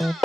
Thank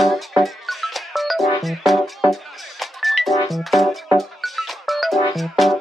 you.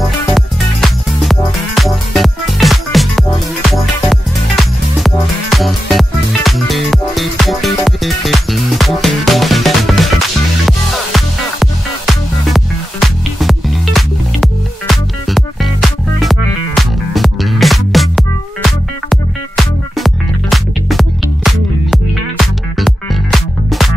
Bye.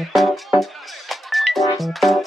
Uh, uh,